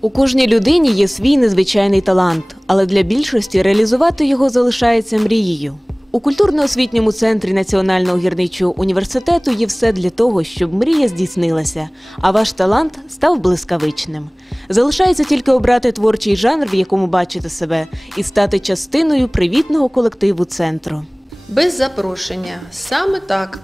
У кожній людині є свій незвичайний талант, але для більшості реалізувати його залишається мрією. У культурно-освітньому центрі Національного гірничого університету є все для того, щоб мрія здійснилася, а ваш талант став блискавичним. Залишається тільки обрати творчий жанр, в якому бачите себе, і стати частиною привітного колективу центру. Без запрошення. Саме так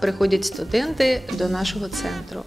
приходять студенти до нашого центру.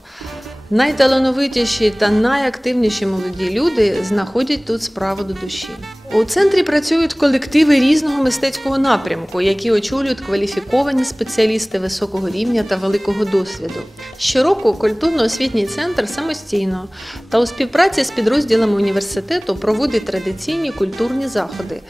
Найталановитіші та найактивніші молоді люди знаходять тут справу до душі. У центрі працюють колективи різного мистецького напрямку, які очолюють кваліфіковані спеціалісти високого рівня та великого досвіду. Щороку культурно-освітній центр самостійно та у співпраці з підрозділами університету проводить традиційні культурні заходи.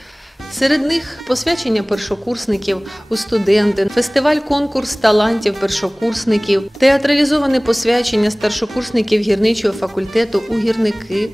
Серед них посвячення першокурсників у студенти, фестиваль-конкурс талантів першокурсників, театралізоване посвячення старшокурсників гірничого факультету у гірники,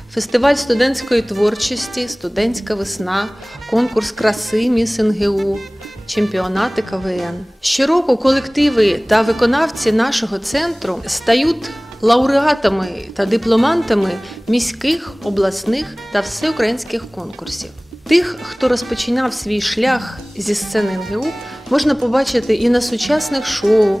фестиваль студентської творчості, студентська весна, конкурс краси Міс НГУ. Чемпіонати КВН щороку колективи та виконавці нашого центру стають лауреатами та дипломантами міських, обласних та всеукраїнських конкурсів. Тих, хто розпочинав свій шлях зі сцени НГУ, можна побачити і на сучасних шоу,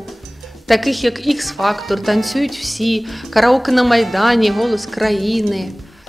таких як X-Factor, танцюють всі, караоке на Майдані, Голос країни.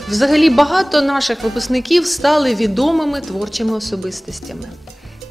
Взагалі багато наших випускників стали відомими творчими особистостями.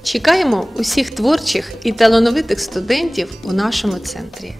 Чекаємо усіх творчих і талановитих студентів у нашому центрі.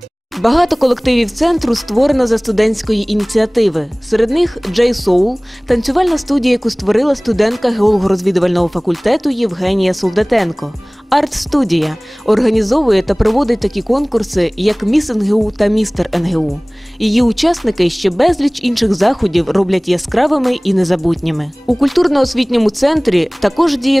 Багато колективів центру створено за студентської ініціативи. Серед них Джей Соул, танцювальна студія, яку створила студентка геолого-розвідувального факультету Євгенія Солдатенко. Арт-студія організовує та проводить такі конкурси, як Міс НГУ та Містер НГУ. Її учасники ще безліч інших заходів роблять яскравими і незабутніми. У культурно-освітньому центрі також діє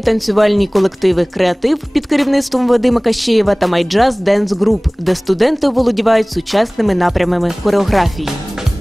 танцювальні колективи Креатив під керівництвом Вадима Кащеєва та Майджаз Денс Груп, де студенти володівають сучасними напрямами хореографії.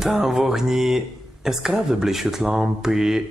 Там вогні яскраво блищуть лампи.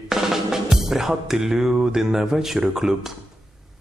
Приходьте люди на вечір клуб.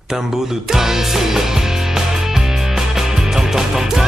Там будуть танці. Там там там танці.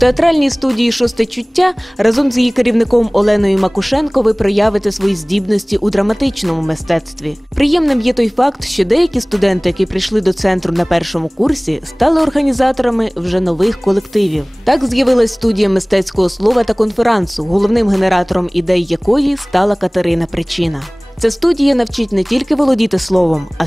Театральній студії Шосте чуття разом з її керівником Оленою Макушенко ви проявите свої здібності у драматичному мистецтві. Приємним є той факт, що деякі студенти, які прийшли до центру на першому курсі, стали організаторами вже нових колективів. Так з'явилась студія мистецького слова та конферансу, головним генератором ідей якої стала Катерина Причина. Ця студія навчить не тільки володіти словом, а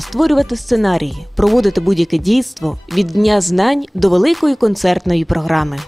створювати сценарії, проводити будь-яке дійство від дня знань до великої концертної програми.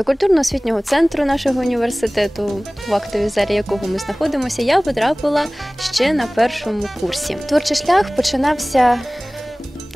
До культурно-освітнього центру нашого університету, в актовій залі якого ми знаходимося, я потрапила ще на першому курсі. Творчий шлях починався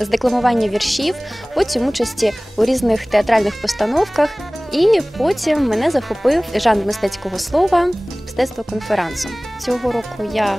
з декламування віршів, потім участі у різних театральних постановках, і потім мене захопив жанр мистецького слова, мистецтво конферансу. Цього року я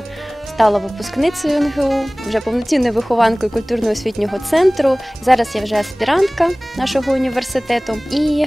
стала випускницею НГУ, вже повноцінною вихованкою культурно-освітнього центру. Зараз я вже аспірантка нашого університету. І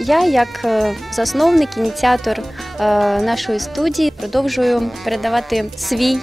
я, як е, засновник, ініціатор е, нашої студії, продовжую передавати свій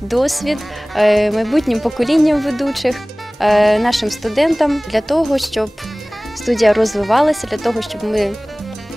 досвід е, майбутнім поколінням ведучих, нашим студентам для того, щоб студія розвивалася, для того, щоб ми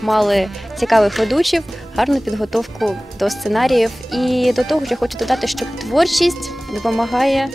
мали цікавих ведучих, гарну підготовку до сценаріїв. І до того, що хочу додати, що творчість допомагає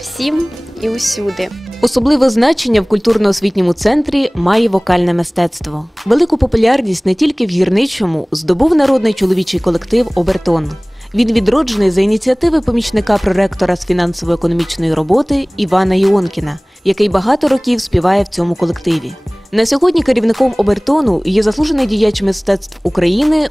всім і усюди. Особливе значення в культурно-освітньому центрі має вокальне мистецтво. Велику популярність не тільки в гірничому здобув народний чоловічий колектив Обертон. Він відроджений за ініціативи помічника проректора з фінансово-економічної роботи Івана Іонкіна, який багато років співає в цьому колективі. На сьогодні керівником обертону є заслужений діяч мистецтв України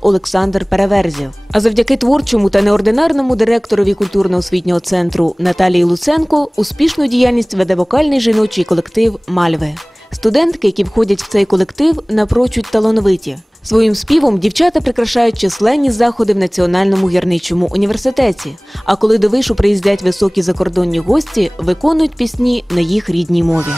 Олександр Переверзів. А завдяки творчому та неординарному директорові культурно-освітнього центру Наталії Луценко успішну діяльність веде вокальний жіночий колектив Мальве. Студентки, які входять в цей колектив, напрочуд талановиті. Своїм співом дівчата прикрашають численні заходи в Національному гірничому університеті. А коли до вишу приїздять високі закордонні гості, виконують пісні на їх рідній мові.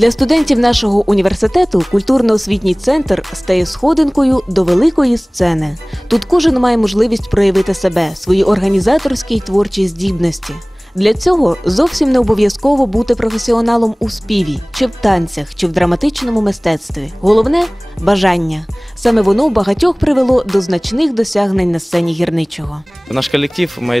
Для студентів нашого університету культурно-освітній центр стає сходинкою до великої сцени. Тут кожен має можливість проявити себе, свої організаторські й творчі здібності. Для цього зовсім не обов'язково бути професіоналом у співі, чи в танцях, чи в драматичному мистецтві. Головне бажання. Саме воно багатьох привело до значних досягнень на сцені гірничого. В наш коллектив, мои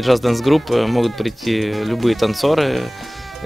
Jazz Dance Group, э, могут прийти любые танцоры,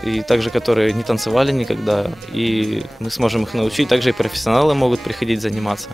и также которые не танцевали никогда, и мы сможем их научить. Также и профессионалы могут приходить заниматься.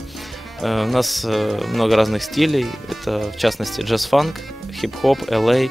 Э, У нас э, много разных стилей, это в частности джаз-фанк, хип-хоп, LA,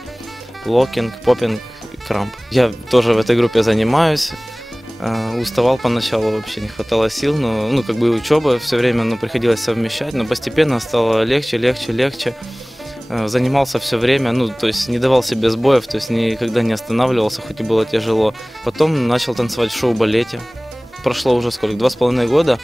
локинг, поппинг и Крамп. Я тоже в этой группе занимаюсь. Э, Уставал поначалу, вообще не хватало сил, но ну, как бы учеба все время ну, приходилось совмещать, но постепенно стало легче, легче, легче. Э, Занимался все время, ну, то есть не давал себе сбоев, то есть никогда не останавливался, хоть и было тяжело. Потом начал танцевать в шоу-балете. Прошло уже сколько, два с половиной года.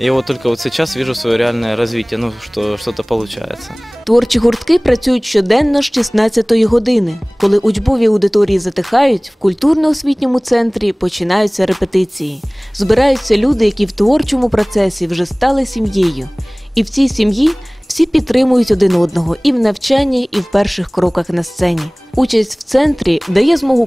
И вот только вот сейчас вижу свое реальное развитие, ну, что что-то получается. Творчі гуртки працюють щоденно з 16-ї години. Коли учбові аудиторії затихають, в культурно-освітньому центрі починаються репетиції. Збираються люди, які в творчому процесі вже стали сім'єю. І в цій сім'ї всі підтримують один одного і в навчанні, і в перших кроках на сцені. Участь в центрі дає змогу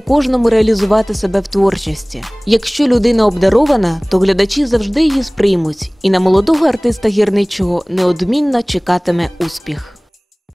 кожному реалізувати себе в творчості. Якщо людина обдарована, то глядачі завжди її сприймуть, і на молодого артиста гірничого неодмінно чекатиме успіх.